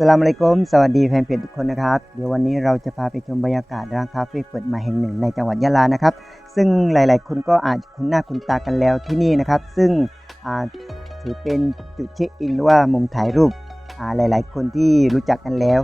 สลามอะลัยกุมสวัสดีแฟนเพจทุกคนนะครับ เดี๋ยววันนี้เราจะพาไปชมบรรยากาศร้านคาเฟ่เปิดใหม่แห่งหนึ่งในจังหวัดยะลานะครับ ซึ่งหลาย ๆ คนก็อาจคุ้นหน้าคุ้นตากันแล้วที่นี่นะครับ ซึ่งถือเป็นจุดเช็คอินหรือว่ามุมถ่ายรูปหลาย ๆ คนที่รู้จักกันแล้ว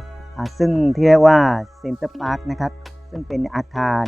ซึ่งที่เรียกว่าเซ็นเตอร์พาร์คนะครับ ซึ่งเป็นอาคาร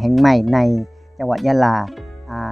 แห่งใหม่ในจังหวัดยะลา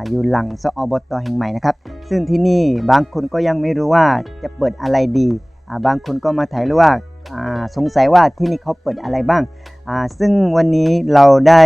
อยู่หลังสอบตแห่งใหม่นะครับ ซึ่งที่นี่บางคนก็ยังไม่รู้ว่าจะเปิดอะไรดี บางคนก็มาถ่ายรูปว่าสงสัยว่าที่นี่เขาเปิดอะไรบ้างาซึ่งวันนี้เราได้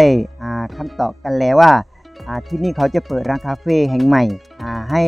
คำตอบกันแล้วว่าาที่นี่เขาจะเปิดร้านคาเฟ่แห่งใหม่ให้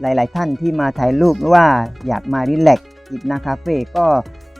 หลาย ๆ ท่านที่มาถ่ายรูปหรือว่าอยากมารีแลกซ์จิบนาคาเฟ่ก็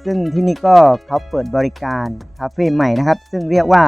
ซึ่งที่นี่ก็เขาเปิดบริการคาเฟ่ใหม่นะครับ ซึ่งเรียกว่า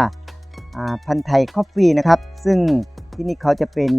าพันไทยคอฟฟี่นะครับ ซึ่งที่นี่เขาจะเป็น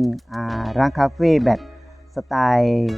ร้านคาเฟ่แบบ สไตล์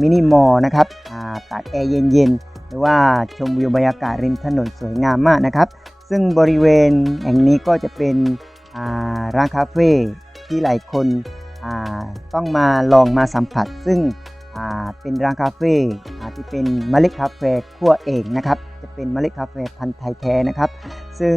มินิมอลนะครับาตากแอร์เย็นๆ หรือว่าชมวิวบรรยากาศริมถนนสวยงามมากนะครับ ซึ่งบริเวณแห่งนี้ก็จะเป็นร้านคาเฟ่ที่หลายคนาต้องมาลองมาสัมผัส ซึ่งเป็นร้านคาเฟ่ที่เป็นเมล็ดคาเฟ่คั่วเองนะครับ จะเป็นเมล็ดคาเฟ่พันธุ์ไทยแท้นะครับ ซึ่ง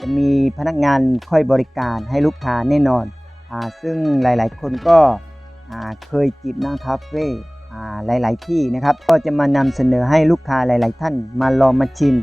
จะมีพนักงานคอยบริการให้ลูกค้าแน่นอน ซึ่งหลายๆ คนก็เคยจีบนางคาเฟ่อ่าหลาย ๆ ที่นะครับ ก็จะมานำเสนอให้ลูกค้าหลาย ๆ ท่าน มาลองมาชิม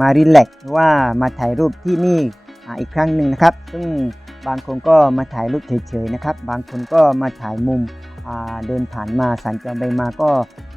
มารีแลกหรือว่ามาถ่ายรูปที่นี่อีกครั้งหนึ่งนะครับ ซึ่งบางคนก็มาถ่ายรูปเฉย ๆ นะครับ บางคนก็มาถ่ายมุมเดินผ่านมาสัญจรไปมาก็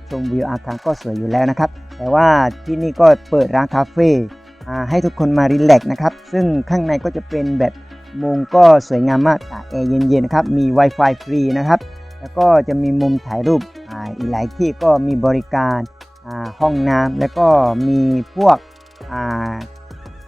ชมวิวอาคารก็สวยอยู่แล้วนะครับ แต่ว่าที่นี่ก็เปิดร้านคาเฟ่อ่าให้ทุกคนมารีแลกนะครับ ซึ่งข้างในก็จะเป็นแบบ มุมก็สวยงามมากตากแอร์เย็นๆนะครับ มี Wi-Fi ฟรีนะครับ แล้วก็จะมีมุมถ่ายรูปอ่าอีกหลายที่ก็มีบริการอ่าห้องน้ำแล้วก็มีพวกอ่า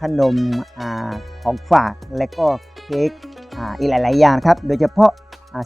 ขนมอ่าของฝากและก็เค้กอ่าอีกหลายๆอย่างครับ โดยเฉพาะ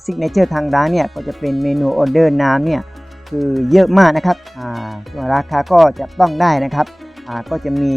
ซิกเนเจอร์ทางร้านเนี่ยก็จะเป็นเมนูออเดอร์น้ำเนี่ยคือเยอะมากนะครับอ่าส่วนราคาก็จะต้องได้นะครับอ่าก็จะมี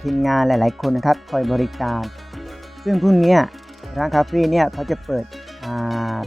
ทีมงานหลาย ๆ คนนะครับคอยบริการ ซึ่งพรุ่งนี้ ร้านคาเฟ่เนี่ยเขาจะเปิด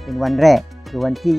เป็นวันแรกคือวันที่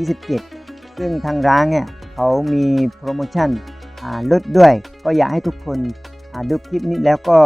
27 ซึ่งทางร้านเนี่ยเขามีโปรโมชั่นลดด้วย ก็อยากให้ทุกคนดูคลิปนี้แล้วก็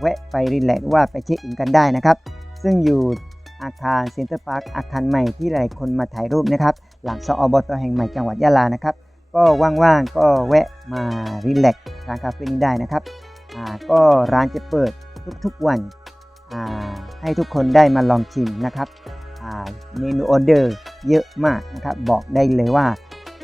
แวะไปรีแลกซ์ว่าไปเช็คอินกันได้นะครับ ซึ่งอยู่อาคารเซ็นเตอร์พาร์คอาคารใหม่ที่หลายคนมาถ่ายรูปนะครับ หลังสอบตแห่งใหม่จังหวัดยะลานะครับ ก็ว่างๆก็แวะมารีแลกซ์ร้านคาเฟ่นี้ได้นะครับก็ร้านจะเปิดทุกๆวัน ให้ทุกคนได้มาลองชิมนะครับเมนูออเดอร์เยอะมากนะครับ บอกได้เลยว่า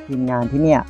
ทีมงานที่เนี่ย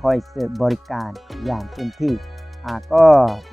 คอยเสิร์ฟบริการอย่างเต็มที่ก็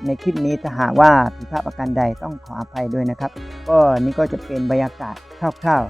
ในคลิปนี้ถ้าหากว่าผิดพลาดประการใดต้องขออภัยด้วยนะครับ ก็นี่ก็จะเป็นบรรยากาศคร่าว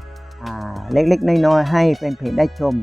ๆเล็กๆน้อยๆให้เป็นเพจได้ชม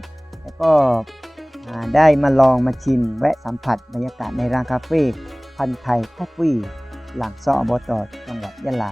แล้วก็ได้มาลองมาชิมแวะสัมผัสบรรยากาศในร้านคาเฟ่พันไทยคอฟฟี่หลังซออบตจังหวัดยะลา